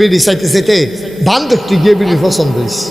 বিড়ি চাইতে চাইতে বান্দরটি গিয়ে বিড়ি পছন্দ হয়েছে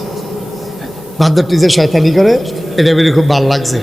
বান্দরটি যে শয়তানি করে, এটা বিড়ি খুব ভালো লাগছে।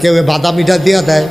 কেউ এ বাদাম ইটা দিয়া দেয়,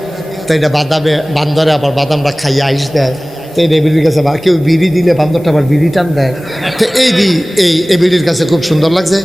তো এটা বাদামে, বান্দরে আবার বাদামটা খাইয়ে আইস দেয়। তো এই বিড়ির কাছে কেউ বিড়ি দিলে বান্দরটা আবার বিড়ি টান দেয়। তো এই দি, এই এ বিড়ির কাছে খুব সুন্দর লাগছে।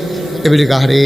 এ বিড়ি আরে,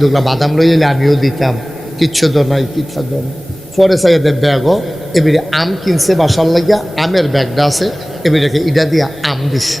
দুগলা বাদাম লই এলে আমিও দিতাম। কিচ্ছু তো নাই, কিচ্ছু তো নাই। পরে সাইয়াদের ব্যাগও এবারে আম কিনছে বাসার লাগিয়া, আমের ব্যাগটা আছে এবারে ইটা দিয়া আম দিছে।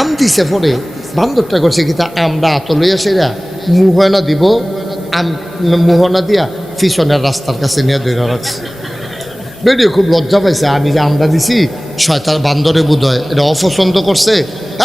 আম দিছে পরে, বান্দরটা করছে কি, তা আমটা আত লইয়া সেরা মুহনা দিব, আম মুহনা দিয়া, পিছনের রাস্তার কাছে নিয়ে ধরে রাখছে বেরিয়ে খুব লজ্জা পাইছে, আমি যে আমরা দিছি শয়তার বান্দরে বুধয় এটা অপছন্দ করছে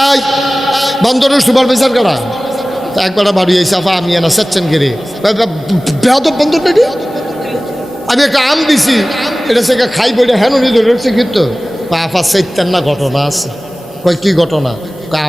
এই বান্দরের সুপারভাইজার কারা একবার বাড়ি এসে আফা, আমি এনা সেচ্ছেন গেরে বেহাদব বান্দর নাকি আমি একটা আম দিছি, এটা সে খাই বইটা হেন নিয়ে ধরে রাখছে কিন্তু আফা সেত্যান না, ঘটনা আছে। কয়, কি ঘটনা?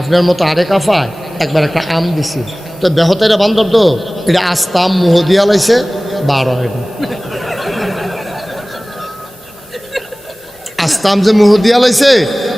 আপনার মতো আরেক আফায় একবার একটা আম দিছি। তো বেহতেরা বান্দর তো, এটা আস্তাম মুহ দিয়া লাইছে, বারো আস্তাম যে মুহ দিয়া লাইছে,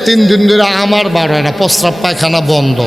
তিন দিন ধরে আমার বার হয় না, প্রস্রাব পায়খানা বন্ধ।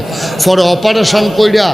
পরে অপারেশন কইরা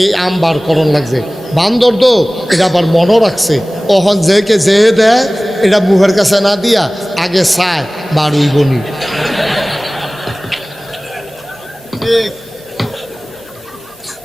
এই আম বার করণ লাগছে। বান্দর তো, এটা আবার মনও রাখছে। ওহন যেকে যে দেয়, এটা মুখের কাছে না দিয়া আগে চায় বারুই বনি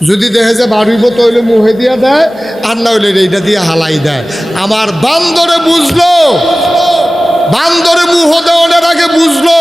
যদি দেখে যে বাড়িব তো মুহে দিয়া দেয়, আর না হইলে এইটা দিয়ে হালাই দেয়। আমার বান্দরে বুঝলো, বান্দরে মুহ দেওয়ানের আগে বুঝলো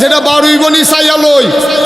যেটা বারুই বনি লই।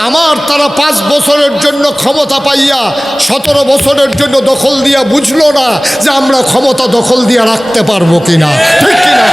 আমার তারা পাঁচ বছরের জন্য ক্ষমতা পাইয়া, সতেরো বছরের জন্য দখল দিয়া বুঝলো না যে আমরা ক্ষমতা দখল দিয়া রাখতে পারব কিনা। ঠিক কিনা?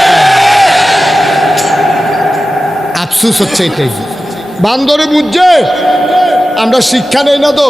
আফসুস হচ্ছে এটাই। বান্দরে বুঝছে? আমরা শিক্ষা নেই না তো।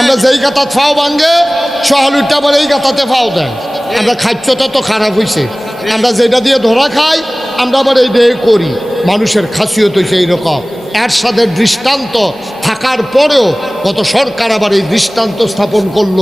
আমরা যেই গাতাত ফাও ভাঙ্গে সহালুটা আবার এই গাতাতে ফাও দেয়। আমরা খাদ্যটা তো খারাপ হয়েছে আমরা যেটা দিয়ে ধরা খাই, আমরা আবার এই দিয়ে করি। মানুষের খাসিয়ত হয়েছে এইরকম। এরশাদের দৃষ্টান্ত থাকার পরেও কত সরকার আবার এই দৃষ্টান্ত স্থাপন করল।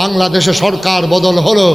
বাংলাদেশে সরকার বদল হলো।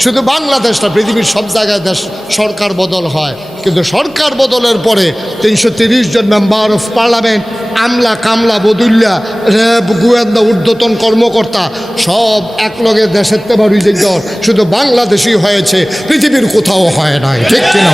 শুধু বাংলাদেশ না পৃথিবীর সব জায়গায় দেশ সরকার বদল হয়। কিন্তু সরকার বদলের পরে তিনশো তিরিশ জন মেম্বার অফ পার্লামেন্ট আমলা কামলা বদুল্লা র্যাব গোয়েন্দা ঊর্ধ্বতন কর্মকর্তা সব একলগে দেশের তেবারই যে জ্বর শুধু বাংলাদেশই হয়েছে পৃথিবীর কোথাও হয় নাই ঠিক কিনা?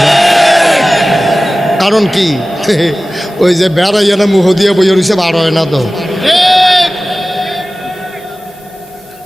কারণ কি? ওই যে বেড়াইয়া না মুহ দিয়ে বইয়ে রয়েছে বার হয় না তো।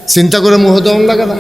চিন্তা করে মুহ দেওয়ান লাগে না।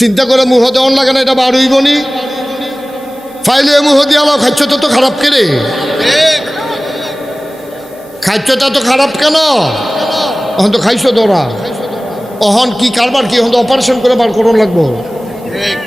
চিন্তা করে মুহ দেওয়ান লাগে না, এটা বারুই বনি ফাইলে মুহ দিয়ে আলো খাচ্ছ তো খারাপ কেরে খাচ্ছটা তো খারাপ কেন? এখন তো খাইছো তোরা অহন কি কারবার কি এখন তো অপারেশন করে বার করুন লাগবো।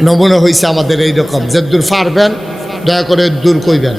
নমুনা হয়েছে আমাদের এই রকম। যে দূর ফারবেন দয়া করে দূর কইবেন।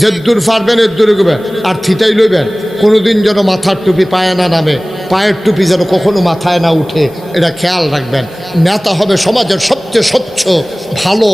যে দূর ফারবেন এর দূরে কইবেন। আর থিতাই লইবেন। কোনোদিন যেন মাথার টুপি পায় না নামে। পায়ের টুপি যেন কখনো মাথায় না উঠে, এটা খেয়াল রাখবেন। নেতা হবে সমাজের সবচেয়ে স্বচ্ছ, ভালো,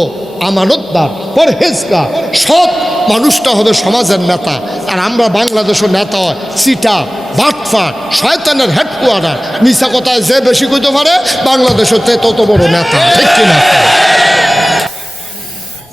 আমানতদার, পরহেজগার। সৎ মানুষটা হবে সমাজের নেতা। আর আমরা বাংলাদেশের নেতা হয় সিটা বাটফাট শয়তানের হেডকোয়ার্টার। মিশা কথায় যে বেশি কইতে পারে, বাংলাদেশের তে তত বড় নেতা, ঠিক কিনা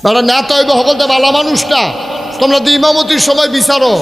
তারা নেতা হইবে সকলতে ভালো মানুষটা তোমরা তো ইমামতির সময় বিচারো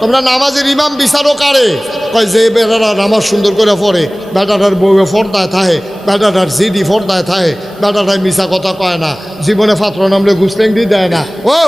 তোমরা নামাজের ইমাম বিচারো কারে? কয় যে বেটারা নামাজ সুন্দর করে পড়ে বেটাটার বউয়ে ফর্দায় থাহে বেটাটার জিডি ফর্দায় থাহে বেটাটার মিশা কথা কয় না জীবনে ফাত্র নামলে ঘুষলেংডি দেয় না। ও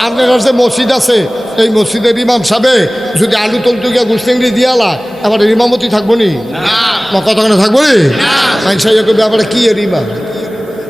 আপনার যে মসজিদ আছে এই মসজিদের ইমাম সাবে যদি আলু তলতু গিয়া ঘুষলেংডি দিয়ালা এবার ইমামতি থাকব নি? কেন থাকব নি? মানুষ ব্যাপারে কি এর ইমাম?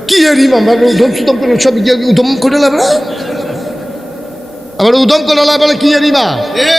কি এর ইমাম? উধম সুদম করে সব গিয়ে উধম করে লাগবে আবার উদম করে লাগবে কি এর ইমাম?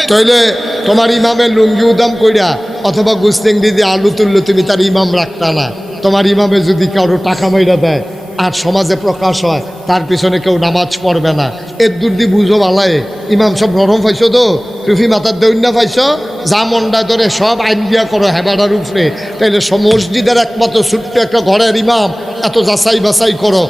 তাইলে তোমার ইমামের লুঙ্গি উদাম কইরা অথবা গুস্তেং দিদি আলু তুললে তুমি তার ইমাম রাখতা না। তোমার ইমামে যদি কারও টাকা মাইরা দেয় আর সমাজে প্রকাশ হয়, তার পিছনে কেউ নামাজ পড়বে না। এর দূর দি বুঝো বালায়, ইমাম সব নরম পাইছো তো? টুফি মাথার দৈন্য পাইছো? যা মন্ডায় ধরে সব আইন দিয়া করো হেবাডার উপরে। তাইলে সব মসজিদের একমাত্র ছোট্ট একটা ঘরের ইমাম, এত যাচাই বাছাই করো,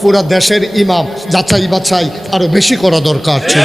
পুরা দেশের ইমাম, যাচাই বাছাই আরও বেশি করা দরকার ছিল?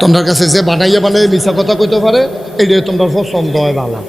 তোমার কাছে যে বানাইয়া বানাই মিশা কথা কইতে পারে এইটাই তোমার পছন্দ হয় বালা।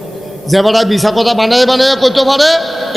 যে বাড়া মিশা কথা বানাই বানাইয়া কইতে পারে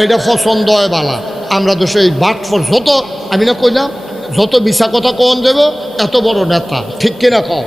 এটা পছন্দ হয় বালা। আমরা তো সেই বাট ফর যত আমি না কইলাম যত বিশা কথা কন দেব এত বড় নেতা। ঠিক কিনা কম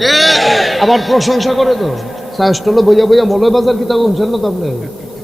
আবার প্রশংসা করে তো। সাহসটল বইয়া বইয়া মলয় বাজার কিতা শুনছেন না তো আপনি?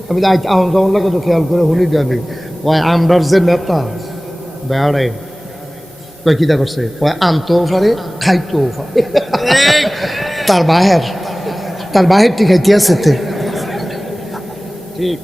আমি তো আহম জামল্লা কত খেয়াল করে শুনি যাবি ওই আমরার যে নেতা বেড়ে কয় কিতা করছে? কয় আনতেও পারে খাইতেও পারে তার বাহের তার বাহেরটি খাইতে আছে ঠিক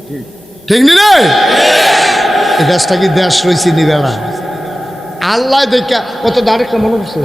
ঠিক। ঠিক নি রে? এই দেশটা কি দেশ রয়েছে নিবেলা আল্লাহ দেখা কত ডাইরেক্ট মনে করছে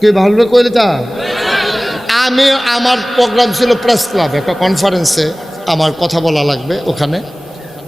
কি ভালো কইলে তা? আমি আমার প্রোগ্রাম ছিল প্রেস ক্লাব একটা কনফারেন্সে আমার কথা বলা লাগবে ওখানে।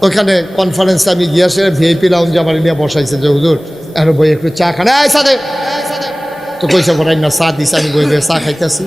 ওখানে কনফারেন্সে আমি গিয়ে আসে ভিআইপি লাউঞ্জে আমার নিয়ে বসাইছে যে, হুজুর আর বই একটু চা খানে। আয় তো কইসা পড়াই না চা দিছে, আমি বই চা খাইতেছি।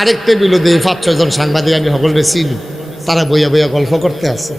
আরেক টেবিলও দিয়ে পাঁচ ছয়জন সাংবাদিক, আমি সকলে চিনি। তারা বইয়া বইয়া গল্প করতে আছে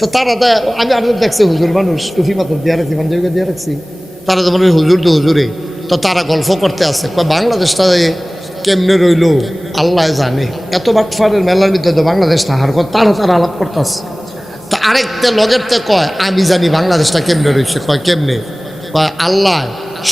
তো তারা আমি আর দেখছি, হুজুর মানুষ, টুফি মাত্র দিয়ে রাখছি পাঞ্জাবিকে দিয়ে রাখছি। তারা তো মনে হুজুর তো হুজুরে। তো তারা গল্প করতে আছে বাংলাদেশটা কেমনে রইল? আল্লাহ জানে। এত বাটফারের মেলার ভিতরে তো বাংলাদেশটা হার কর তারা তারা আলাপ করতেছে তো আরেকটা লগের তে কয়, আমি জানি বাংলাদেশটা কেমনে রয়েছে। কয়, কেমনে? কয়, আল্লাহ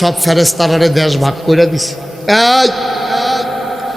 সব ফেরেস্তারারে দেশ ভাগ করে দিছে।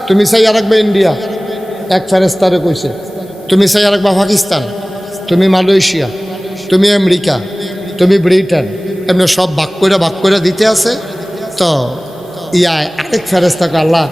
তুমি চাই একবার ইন্ডিয়া। এক ফেরেস্তারে কইছে, তুমি চাই একবার পাকিস্তান, তুমি মালয়েশিয়া, তুমি আমেরিকা, তুমি ব্রিটেন। এমনি সব ভাগ করে ভাগ করে দিতে আছে। তো ইয়া আরেক ফেরেস্তাকে আল্লাহ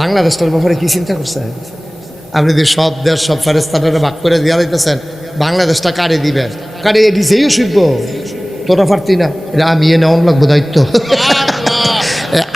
বাংলাদেশটার ব্যাপারে কি চিন্তা করছে আপনি যদি সব দেশ, সব ফেরেস্তাটারে ভাগ করে দিয়া দিতেছেন বাংলাদেশটা কারে দিবেন কারে এটি যেই শিখব তোরা পারতি না। এটা আমি এ নেওয়ান লাগবো দায়িত্ব।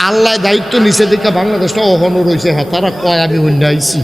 আল্লাহ। দায়িত্ব নিচে দেখে বাংলাদেশটা অহনো রয়েছে হ্যাঁ তারা কয় আমি অন্য আইছি।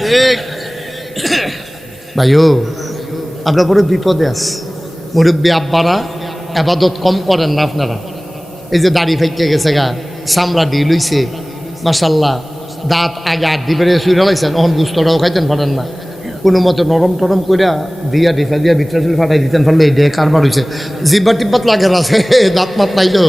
ঠিক। ভাইও আমরা বড় বিপদে আছি। মুরব্বী আব্বারা আবাদত কম করেন না আপনারা। এই যে দাড়ি ফাইকে গেছে গা চামড়া ডি লইছে। মাসাল্লাহ দাঁত আগে আট দি বেড়ে শুয়ে লাইছেন অহন গুস্তটাও খাইতেন পারেন না। কোনো মতো নরম টরম কইরা দিয়া ডিফা দিয়া ভিতরে ফিল ফাটাই দিতেন পারলে এই ডে কারবার হয়েছে জিব্বা টিব্বাত লাগে না দাঁত মাত নাই তো।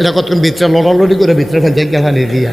এটা কতক্ষণ ভিতরে লড়ালড়ি করে ভিতরে ফেলতে গেছানি দিয়া।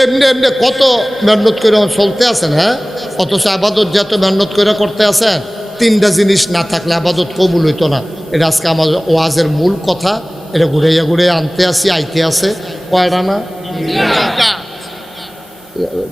এমনি এমনি কত মেহনত করে চলতে আছেন হ্যাঁ? অথচ আবাদত যত মেহনত করে করতে আছেন তিনটা জিনিস না থাকলে আবাদত কবুল হইতো না। এটা আজকে আমার ওয়াজের মূল কথা। এটা ঘুরাইয়া ঘুরে আনতে আসি আইতে আছে কয়টা না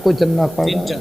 কইতেন না কয়টা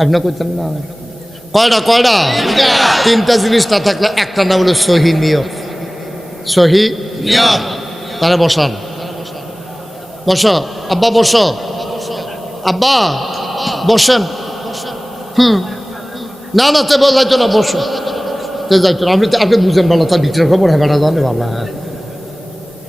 আপনি কইতেন না? কয়টা কয়টা তিনটা জিনিস না থাকলে একটা নাম হলো সহি নিয়ম সহি তারা বসান। বস। আব্বা বস। আব্বা বসেন। হুম। না না তে যাইতো না বসো। তে যাইতো না। আপনি তো- আপনি বুঝেন ভালো তার ভিতরে খবর হ্যাঁ বেড়া জানে ভালো হ্যাঁ।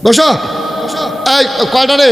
বস। এই কয়টা রে?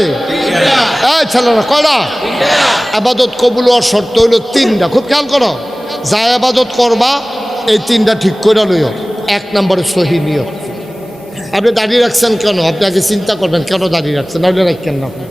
এই ছেলেরা কয়টা আবাদত কবুল হওয়ার শর্ত হইল তিনটা। খুব খেয়াল করো। যা আবাদত করবা, এই তিনটা ঠিক করে লইও। এক নম্বরে সহি নিয়ম আপনি দাঁড়িয়ে রাখছেন কেন? আপনি আগে চিন্তা করবেন, কেন দাঁড়িয়ে রাখছেন? দাঁড়িয়ে রাখছেন না। আপনি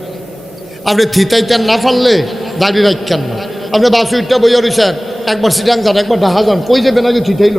আপনি থিতাইতেন না পারলে দাঁড়িয়ে রাখছেন না। আপনি বাসুইটটা বইয়া রয়েছেন একবার সিটাং যান, একবার ঢাকা যান, কই যাবেন আগে থিতাইল?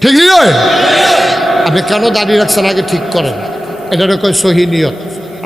ঠিক নয়? আপনি কেন দাঁড়িয়ে রাখছেন আগে ঠিক করেন? এটার কয় সহি নিয়ত।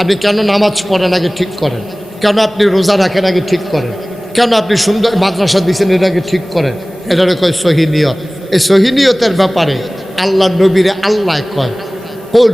আপনি কেন নামাজ পড়েন আগে ঠিক করেন? কেন আপনি রোজা রাখেন আগে ঠিক করেন? কেন আপনি সুন্দর মাদ্রাসা দিচ্ছেন এটাকে ঠিক করেন? এটার কয় সহি নিয়ত। এই সহি নিয়তের ব্যাপারে আল্লাহ নবীরে আল্লাহ কয়। কল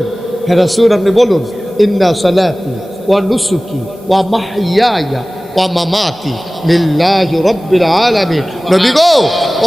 হেরা সুর আপনি বলুন, ইন্না সালাতি ওয়া নুসুকি ওয়া মাহিয়ায়া ওয়া মামাতি লিল্লাহি রাব্বিল আলামিন। নবী গো,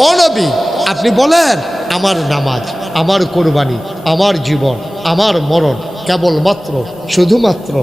ও নবী, আপনি বলেন, আমার নামাজ, আমার কোরবানি, আমার জীবন, আমার মরণ কেবলমাত্র, শুধুমাত্র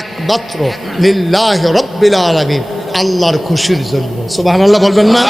একমাত্র লিল্লাহ রব্বিল আলামিন। আল্লাহর খুশির জন্য। সুবহানাল্লাহ বলবেন না?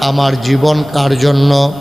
আমার জীবন কার জন্য?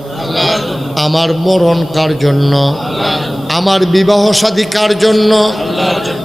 আমার মরণ কার জন্য? আমার বিবাহ সাদী কার জন্য?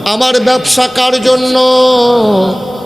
আমার ব্যবসা কার জন্য?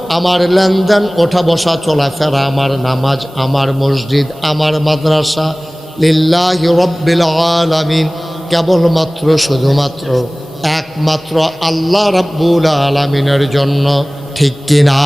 আমার লেনদেন, ওঠা বসা, চলাফেরা, আমার নামাজ, আমার মসজিদ, আমার মাদ্রাসা, লিল্লাহ রব্বিল আলামিন। কেবলমাত্র, শুধুমাত্র, একমাত্র আল্লাহ রাব্বুল আলামিনের জন্য। ঠিক কিনা?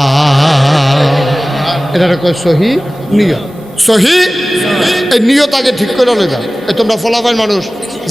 এটা কয় সহি নিয়ত? সহি? এই নিয়ত আগে ঠিক করে লইবা। এই তোমরা ফলাফল মানুষ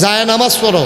যায় নামাজ পড়ো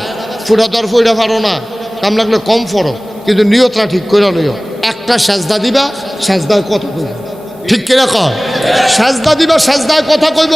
ফুটা দর ফুটা পারো না কাম লাগলে কম পড়ো কিন্তু নিয়তটা ঠিক করে লইও। একটা সেজদা দিবা সেজদার কথা কইব। ঠিক কিনা কর? সেজদা দিবা সেজদায় কথা কইব।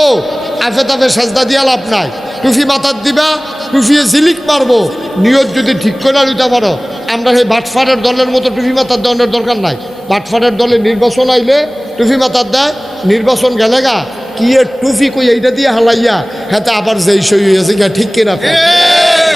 আফে তাফে সেজদা দিয়া লাভ নাই। টুফি মাথার দিবা টুফিয়ে ঝিলিক মারবো। নিয়ত যদি ঠিক করে নিতে পারো আমরা সেই বাটফারের দলের মতো টুপি মাতার দেওয়ার দরকার নাই। বাটফারের দলে নির্বাচন আইলে টুপি মাতার দেয়, নির্বাচন গেলে গা, কি টুপি কই এইটা দিয়ে হালাইয়া হ্যাঁ আবার যেই সই হয়েছে গা ঠিক কিনা?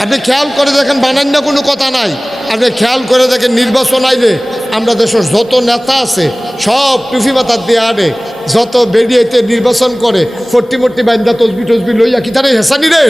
আপনি খেয়াল করে দেখেন বানান না কোনো কথা নাই। আপনি খেয়াল করে দেখেন নির্বাচন আইলে আমরা দেশের যত নেতা আছে, সব টুফি মাতার দিয়ে আনে। যত বেরিয়েতে নির্বাচন করে ফর্টি মর্টি বান্দা তসবি টসবি লইয়া কি তারে হেসানি রে?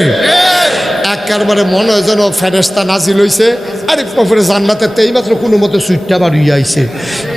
একবারে মনে হয় যেন ফেরেস্তা নাজিল হইছে। আরে পরে জান্নাতের তো এইমাত্র কোনো মতো সুইটটা বাড়িয়ে আইছে।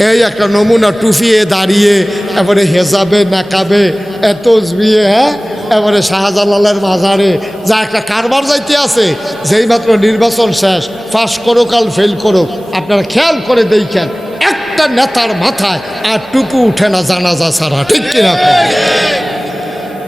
এই একটা নমুনা টুফিয়ে দাঁড়িয়ে, এবারে হেজাবে, নাকাবে এত তসবিয়ে হ্যাঁ? এবারে শাহজালালের মাজারে। যা একটা কারবার যাইতে আছে, যেই মাত্র নির্বাচন শেষ পাস করুক আর ফেল করুক, আপনারা খেয়াল করে দেখেন, একটা নেতার মাথায় আর টুপু উঠে না জানাজা ছাড়া, ঠিক কিনা?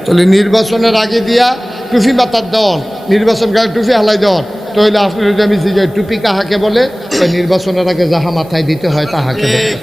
তাহলে নির্বাচনের আগে দিয়া টুফি মাথার দেওয়ান নির্বাচন গায়ে টুপি হালাই দেওয়ান তাহলে আপনি যদি আমি জিজ্ঞাসা টুপি কাহাকে বলে ওই নির্বাচনের আগে যাহা মাথায় দিতে হয় তাহাকে বলে।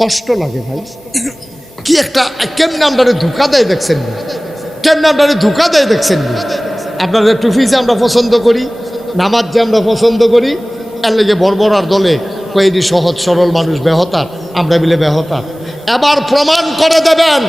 কষ্ট লাগে ভাই। কি একটা, কেমনে আপনারা ধোকা দেয় দেখছেন? কেমনে আপনারা ধোকা দেয় দেখছেন? আপনাদের টুপি যে আমরা পছন্দ করি, নামাজ যে আমরা পছন্দ করি, এর লেগে বর্বরার দলে কয়েদি সহজ সরল মানুষ বেহতার, আমরা মিলে বেহতার। এবার প্রমাণ করে দেবেন।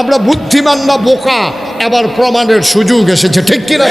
আমরা বুদ্ধিমান না বোকা এবার প্রমাণের সুযোগ এসেছে ঠিক কিনা?